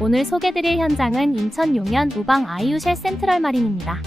오늘 소개드릴 현장은 인천 용현 우방 아이유쉘 센트럴 마린입니다.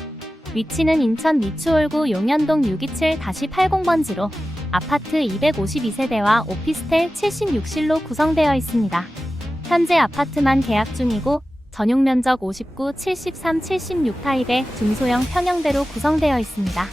위치는 인천 미추홀구 용현동 627-80번지로 아파트 252세대와 오피스텔 76실로 구성되어 있습니다. 현재 아파트만 계약 중이고 전용 면적 59, 73, 76 타입의 중소형 평형대로 구성되어 있습니다.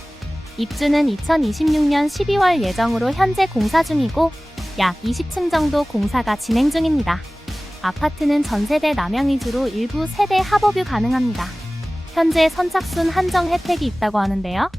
입주는 2026년 12월 예정으로 현재 공사 중이고 약 20층 정도 공사가 진행 중입니다. 아파트는 전세대 남양 위주로 일부 세대 합업유 가능합니다. 현재 선착순 한정 혜택이 있다고 하는데요.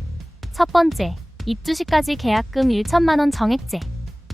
첫 번째, 입주 시까지 계약금 1천만 원 정액제.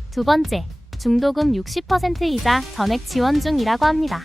두 번째, 중도금 60% 이자 전액 지원 중이라고 합니다.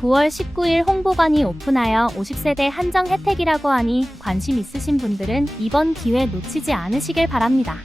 9월 19일 홍보관이 오픈하여 50세대 한정 혜택이라고 하니 관심 있으신 분들은 이번 기회 놓치지 않으시길 바랍니다.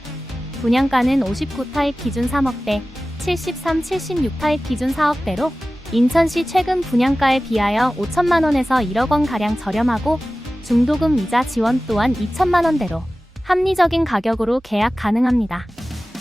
분양가는 59 타입 기준 3억대, 73, 76 타입 기준 4억대로 인천시 최근 분양가에 비하여 5천만 원에서 1억 원 가량 저렴하고 중도금 이자 지원 또한 2천만 원대로 합리적인 가격으로 계약 가능합니다.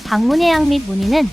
방문 예약 및 문의는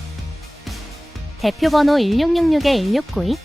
대표번호 1666-1692